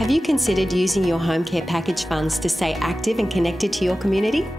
Have you considered using your home care package funds to stay active and connected to your community?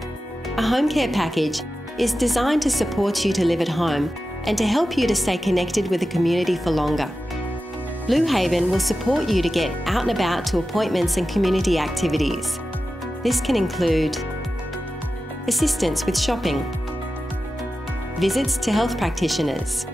A home care package is designed to support you to live at home and to help you to stay connected with the community for longer. Blue Haven will support you to get out and about to appointments and community activities. This can include assistance with shopping, visits to health practitioners,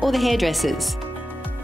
or the hairdressers.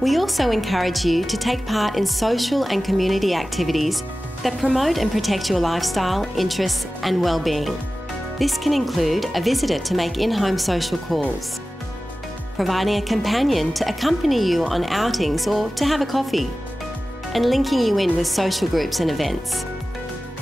We also encourage you to take part in social and community activities that promote and protect your lifestyle, interests, and well-being. This can include a visitor to make in-home social calls, providing a companion to accompany you on outings or to have a coffee, and linking you in with social groups and events.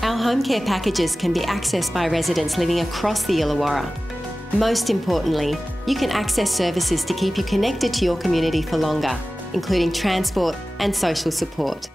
Our home care packages can be accessed by residents living across the Illawarra. Most importantly, you can access services to keep you connected to your community for longer, including transport and social support.